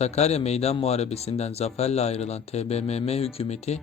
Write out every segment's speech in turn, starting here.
Sakarya Meydan Muharebesi'nden zaferle ayrılan TBMM hükümeti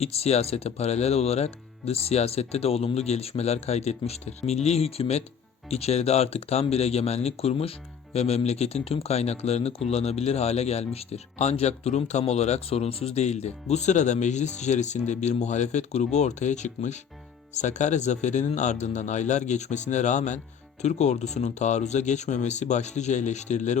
iç siyasete paralel olarak dış siyasette de olumlu gelişmeler kaydetmiştir. Milli hükümet içeride artık tam bir egemenlik kurmuş ve memleketin tüm kaynaklarını kullanabilir hale gelmiştir. Ancak durum tam olarak sorunsuz değildi. Bu sırada meclis içerisinde bir muhalefet grubu ortaya çıkmış, Sakarya zaferinin ardından aylar geçmesine rağmen Türk ordusunun taarruza geçmemesi başlıca eleştirileri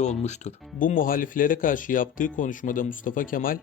olmuştur. Bu muhaliflere karşı yaptığı konuşmada Mustafa Kemal,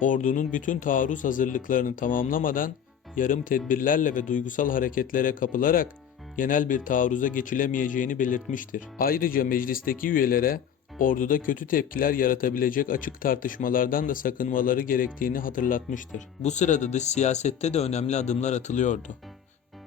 ordunun bütün taarruz hazırlıklarını tamamlamadan yarım tedbirlerle ve duygusal hareketlere kapılarak genel bir taarruza geçilemeyeceğini belirtmiştir. Ayrıca meclisteki üyelere orduda kötü tepkiler yaratabilecek açık tartışmalardan da sakınmaları gerektiğini hatırlatmıştır. Bu sırada dış siyasette de önemli adımlar atılıyordu.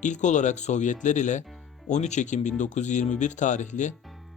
İlk olarak Sovyetler ile 13 Ekim 1921 tarihli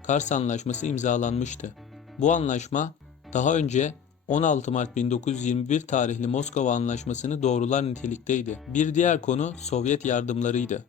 Kars Anlaşması imzalanmıştı. Bu anlaşma daha önce 16 Mart 1921 tarihli Moskova Anlaşması'nı doğrular nitelikteydi. Bir diğer konu Sovyet yardımlarıydı.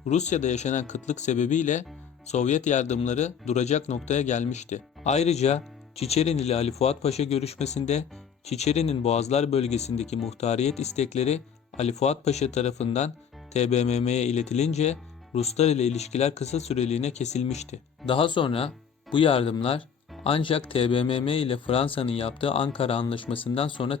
Rusya'da yaşanan kıtlık sebebiyle Sovyet yardımları duracak noktaya gelmişti. Ayrıca Çiçerin ile Ali Fuat Paşa görüşmesinde Çiçerin'in Boğazlar bölgesindeki muhtariyet istekleri Ali Fuat Paşa tarafından TBMM'ye iletilince Ruslar ile ilişkiler kısa süreliğine kesilmişti. Daha sonra bu yardımlar ancak TBMM ile Fransa'nın yaptığı Ankara Anlaşması'ndan sonra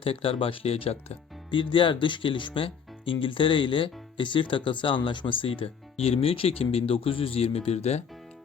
tekrar başlayacaktı. Bir diğer dış gelişme İngiltere ile esir takası anlaşmasıydı. 23 Ekim 1921'de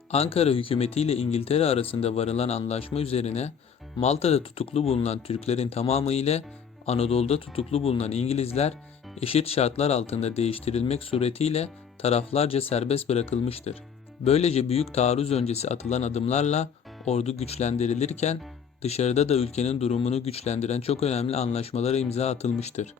Ankara hükümeti ile İngiltere arasında varılan anlaşma üzerine Malta'da tutuklu bulunan Türklerin tamamı ile Anadolu'da tutuklu bulunan İngilizler eşit şartlar altında değiştirilmek suretiyle taraflarca serbest bırakılmıştır. Böylece büyük taarruz öncesi atılan adımlarla ordu güçlendirilirken dışarıda da ülkenin durumunu güçlendiren çok önemli anlaşmalara imza atılmıştır.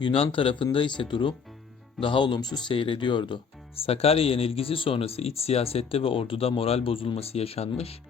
Yunan tarafında ise durum daha olumsuz seyrediyordu. Sakarya yenilgisi sonrası iç siyasette ve orduda moral bozulması yaşanmış,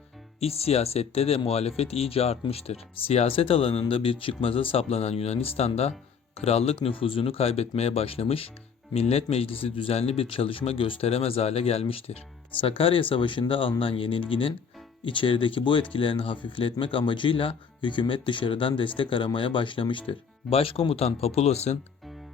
iç siyasette de muhalefet iyice artmıştır. Siyaset alanında bir çıkmaza saplanan Yunanistan'da krallık nüfuzunu kaybetmeye başlamış, Millet Meclisi düzenli bir çalışma gösteremez hale gelmiştir. Sakarya Savaşı'nda alınan yenilginin içerideki bu etkilerini hafifletmek amacıyla hükümet dışarıdan destek aramaya başlamıştır. Başkomutan Papulos'un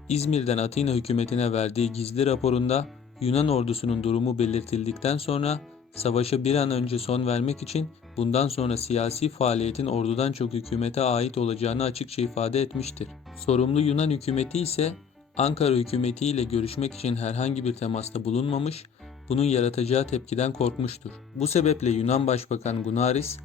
İzmir'den Atina hükümetine verdiği gizli raporunda Yunan ordusunun durumu belirtildikten sonra savaşa bir an önce son vermek için bundan sonra siyasi faaliyetin ordudan çok hükümete ait olacağını açıkça ifade etmiştir. Sorumlu Yunan hükümeti ise Ankara hükümeti ile görüşmek için herhangi bir temasta bulunmamış, bunun yaratacağı tepkiden korkmuştur. Bu sebeple Yunan Başbakan Gunaris,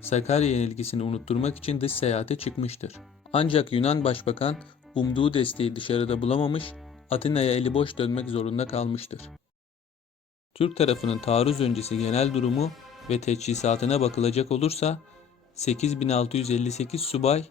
Sakarya yenilgisini unutturmak için dış seyahate çıkmıştır. Ancak Yunan Başbakan umduğu desteği dışarıda bulamamış, Atina'ya eli boş dönmek zorunda kalmıştır. Türk tarafının taarruz öncesi genel durumu ve teçhizatına bakılacak olursa 8658 subay,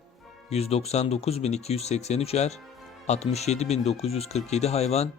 199283 er, 67947 hayvan,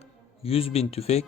100.000 tüfek,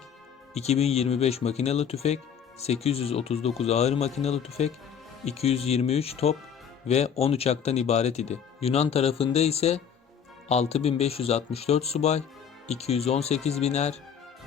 2025 makinalı tüfek, 839 ağır makinalı tüfek, 223 top ve 10 uçaktan ibaret idi. Yunan tarafında ise 6564 subay, 218 biner,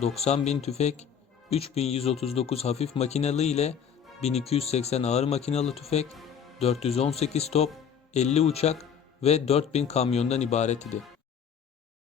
90 bin tüfek, 3139 hafif makinalı ile 1280 ağır makinalı tüfek, 418 top, 50 uçak ve 4000 kamyondan ibaret idi.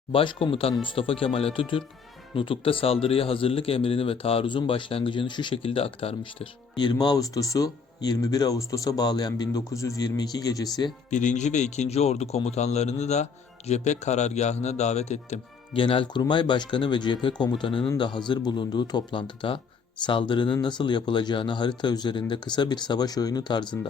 Başkomutan Mustafa Kemal Atatürk, Nutuk'ta saldırıya hazırlık emrini ve taarruzun başlangıcını şu şekilde aktarmıştır. 20 Ağustos'u 21 Ağustos'a bağlayan 1922 gecesi 1. ve 2. Ordu komutanlarını da cephe karargahına davet ettim. Genelkurmay Başkanı ve cephe komutanının da hazır bulunduğu toplantıda saldırının nasıl yapılacağını harita üzerinde kısa bir savaş oyunu tarzında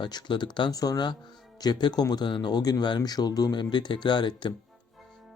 açıkladıktan sonra cephe komutanına o gün vermiş olduğum emri tekrar ettim.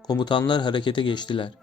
Komutanlar harekete geçtiler.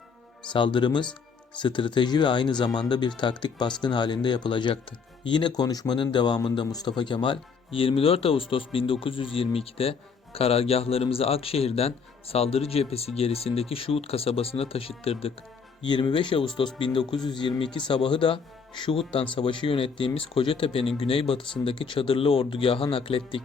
Saldırımız strateji ve aynı zamanda bir taktik baskın halinde yapılacaktı. Yine konuşmanın devamında Mustafa Kemal 24 Ağustos 1922'de karargahlarımızı Akşehir'den saldırı cephesi gerisindeki Şuhut kasabasına taşıttırdık. 25 Ağustos 1922 sabahı da Şuhut'tan savaşı yönettiğimiz Kocatepe'nin güneybatısındaki çadırlı ordugaha naklettik.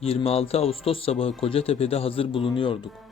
26 Ağustos sabahı Kocatepe'de hazır bulunuyorduk.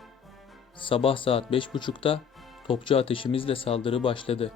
Sabah saat 5.30'da topçu ateşimizle saldırı başladı.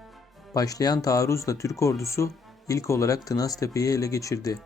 Başlayan taarruzla Türk ordusu ilk olarak Tınaztepe'yi ele geçirdi.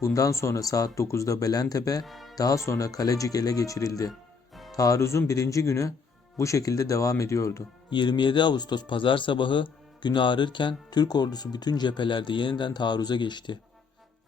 Bundan sonra saat 9'da Belentepe, daha sonra Kalecik ele geçirildi. Taarruzun birinci günü bu şekilde devam ediyordu. 27 Ağustos pazar sabahı gün ağrırken Türk ordusu bütün cephelerde yeniden taarruza geçti.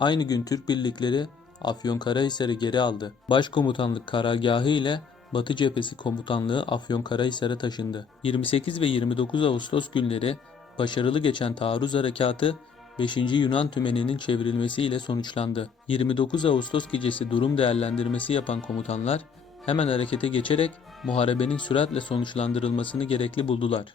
Aynı gün Türk birlikleri Afyonkarahisar'ı geri aldı. Başkomutanlık karargahı ile Batı cephesi komutanlığı Afyonkarahisar'a taşındı. 28 ve 29 Ağustos günleri başarılı geçen taarruz harekatı 5. Yunan tümeninin çevrilmesiyle sonuçlandı. 29 Ağustos gecesi durum değerlendirmesi yapan komutanlar hemen harekete geçerek muharebenin süratle sonuçlandırılmasını gerekli buldular.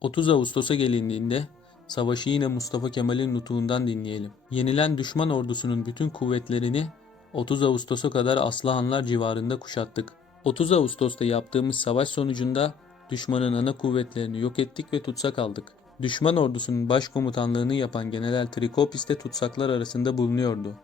30 Ağustos'a gelindiğinde savaşı yine Mustafa Kemal'in nutuğundan dinleyelim. Yenilen düşman ordusunun bütün kuvvetlerini 30 Ağustos'a kadar Aslıhanlar civarında kuşattık. 30 Ağustos'ta yaptığımız savaş sonucunda düşmanın ana kuvvetlerini yok ettik ve tutsak aldık. Düşman ordusunun başkomutanlığını yapan General Trikopis de tutsaklar arasında bulunuyordu.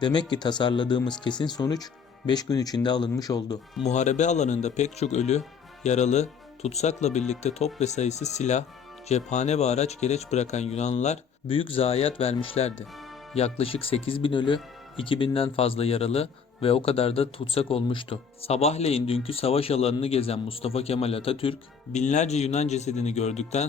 Demek ki tasarladığımız kesin sonuç 5 gün içinde alınmış oldu. Muharebe alanında pek çok ölü, yaralı, tutsakla birlikte top ve sayısız silah, cephane ve araç gereç bırakan Yunanlılar büyük zayiat vermişlerdi. Yaklaşık 8000 ölü, 2000'den fazla yaralı ve o kadar da tutsak olmuştu. Sabahleyin dünkü savaş alanını gezen Mustafa Kemal Atatürk, binlerce Yunan cesedini gördükten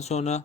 sonra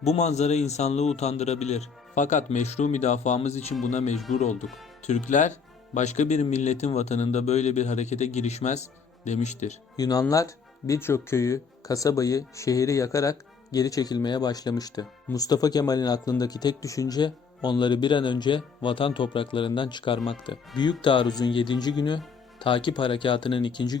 bu manzara insanlığı utandırabilir. Fakat meşru müdafaamız için buna mecbur olduk. Türkler başka bir milletin vatanında böyle bir harekete girişmez demiştir. Yunanlar birçok köyü, kasabayı, şehri yakarak geri çekilmeye başlamıştı. Mustafa Kemal'in aklındaki tek düşünce onları bir an önce vatan topraklarından çıkarmaktı. Büyük taarruzun 7. günü takip harekatının 2.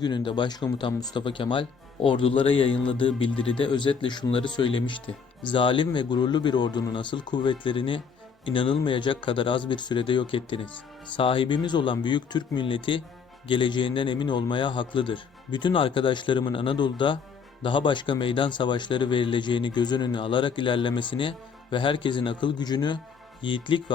gününde Başkomutan Mustafa Kemal ordulara yayınladığı bildiride özetle şunları söylemişti. Zalim ve gururlu bir ordunun asıl kuvvetlerini inanılmayacak kadar az bir sürede yok ettiniz. Sahibimiz olan büyük Türk milleti geleceğinden emin olmaya haklıdır. Bütün arkadaşlarımın Anadolu'da daha başka meydan savaşları verileceğini göz önüne alarak ilerlemesini ve herkesin akıl gücünü, yiğitlik ve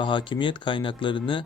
hakimiyet kaynaklarını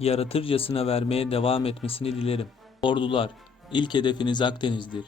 yaratırcasına vermeye devam etmesini dilerim. Ordular, ilk hedefiniz Akdeniz'dir.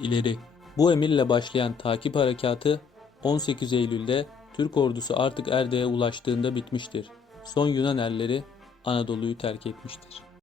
İleri. Bu emirle başlayan takip harekatı 18 Eylül'de Türk ordusu artık Erde'ye ulaştığında bitmiştir. Son Yunan erleri Anadolu'yu terk etmiştir.